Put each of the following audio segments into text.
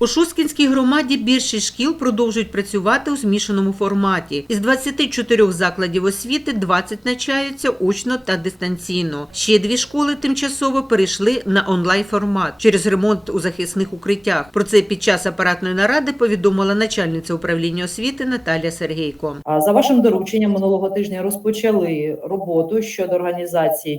У Шосткінській громаді більшість шкіл продовжують працювати у змішаному форматі. Із 24 закладів освіти 20 навчаються очно та дистанційно. Ще дві школи тимчасово перейшли на онлайн формат через ремонт у захисних укриттях. Про це під час апаратної наради повідомила начальниця управління освіти Наталія Сергійко. За вашим дорученням минулого тижня розпочали роботу щодо організації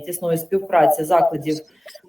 тісної співпраці закладів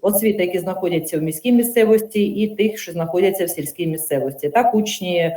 освіти, які знаходяться в міській місцевості, і тих, що знаходяться в сільській місцевості. Так, учні е,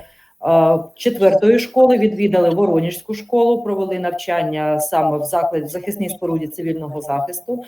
четвертої школи відвідали Вороніжську школу, провели навчання саме в закладі в захисній споруді цивільного захисту.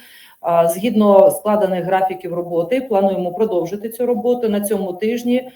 Згідно складених графіків роботи, плануємо продовжити цю роботу на цьому тижні.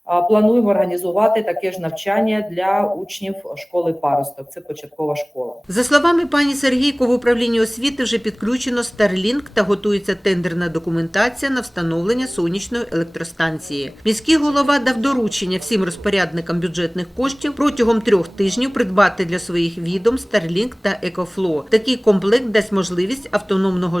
Плануємо організувати таке ж навчання для учнів школи Паросток. Це початкова школа. За словами пані Сергійко, в управлінні освіти вже підключено Starlink та готується тендерна документація на встановлення сонячної електростанції. Міський голова дав доручення всім розпорядникам бюджетних коштів протягом трьох тижнів придбати для своїх відом Starlink та EcoFlow. Такий комплект дасть можливість автономного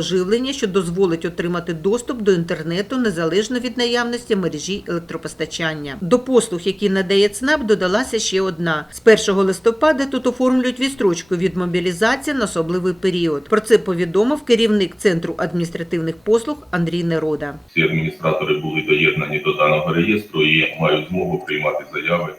живлення, що дозволить отримати доступ до інтернету незалежно від наявності мережі електропостачання. До послуг, які надає ЦНАП, додалася ще одна. З 1 листопада тут оформлюють відстрочку від мобілізації на особливий період. Про це повідомив керівник центру адміністративних послуг Андрій Нерода. Ці адміністратори були доєднані до даного реєстру і мають змогу приймати заяви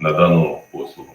на дану послугу.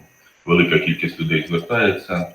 Велика кількість людей звертається.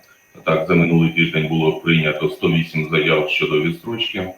Так, за минулий тиждень було прийнято 108 заяв щодо відстрочки,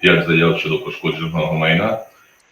5 заяв щодо пошкодженого майна,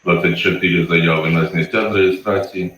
24 заяви на зняття з реєстрації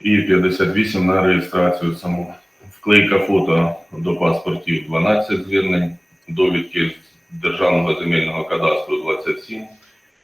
і 58 на реєстрацію саму. Вклейка фото до паспортів 12 звернень, довідки з Державного земельного кадастру 27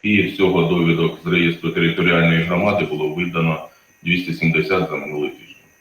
і всього довідок з реєстру територіальної громади було видано 270 за минулий тиждень.